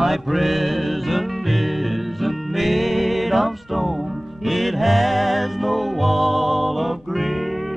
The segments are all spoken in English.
My prison isn't made of stone, it has no wall of gray.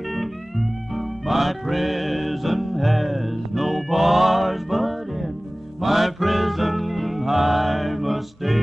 My prison has no bars, but in my prison I must stay.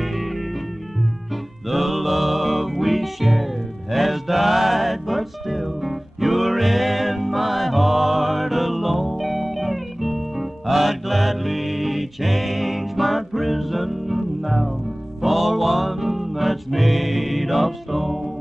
I'd gladly change my prison now for one that's made of stone.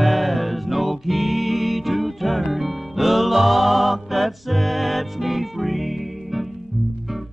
Has no key to turn the lock that sets me free.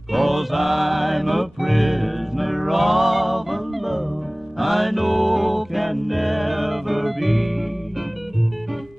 Cause I'm a prisoner of a love I know can never be.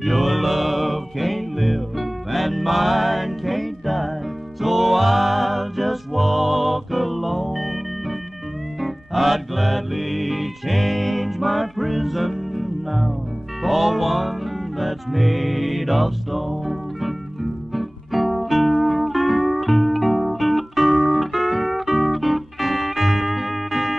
Your love can't live and mine can't die, so I'll just walk alone. I'd gladly change my prison now for one that's made of stone.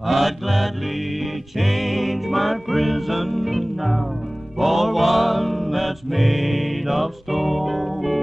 I'd gladly change my prison now for one that's made of stone.